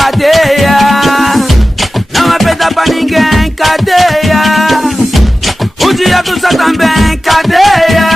cadeia. Não é feita pra ninguém, cadeia. O dia do céu também, cadeia.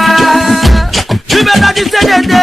Liberdade CDD,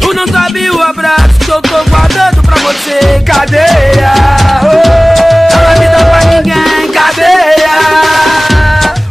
tu não sabe o abraço que eu tô guardando pra você, cadeia. Oh, não é vida pra ninguém, cadeia.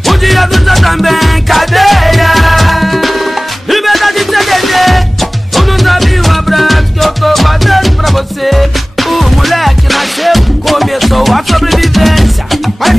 O dia do céu também, cadeia.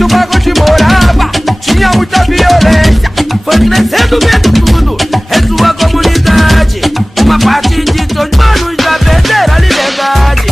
O bairro onde morava tinha muita violência. Foi crescendo vendo tudo em sua comunidade. Uma parte de seus manos já perderam a liberdade.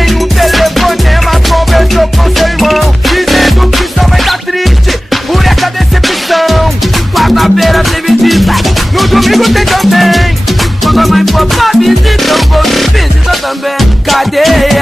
Em um telefonema conversou com seu irmão, dizendo que sua mãe tá triste por essa decepção. Quarta-feira teve visita, No domingo tem também. quando a mãe for pra visita, eu vou visitar também. Cadeia,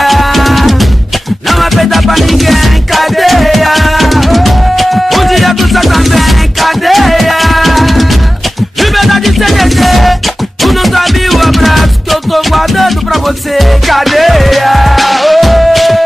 pra você, cadeia.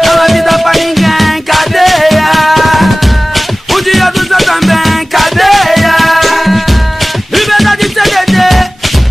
Não é vida pra ninguém, cadeia. O dia do céu também, cadeia. Liberdade CDD,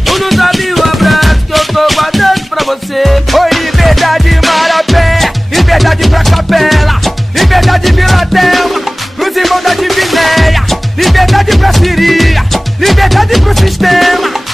tu não sabe o abraço que eu tô guardando pra você. Oi, liberdade Marapé, liberdade pra capela, liberdade Vila Telma, pros irmãos da Divinéia, liberdade pra Siria, liberdade pro sistema,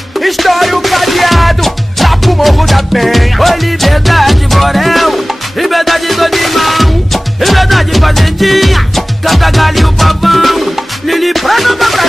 fazendinha, canta galho pavão, Lili pra Nova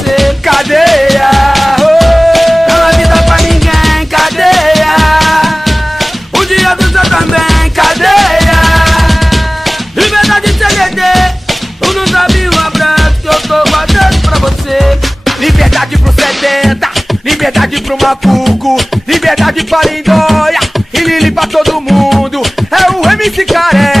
Liberdade pro 70, liberdade pro Macuco, liberdade pra Lindóia e Lili pra todo mundo. É o MC Careca,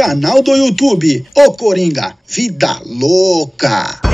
Canal do YouTube, O Coringa, Vida Louca.